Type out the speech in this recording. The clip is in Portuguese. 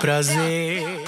prazer.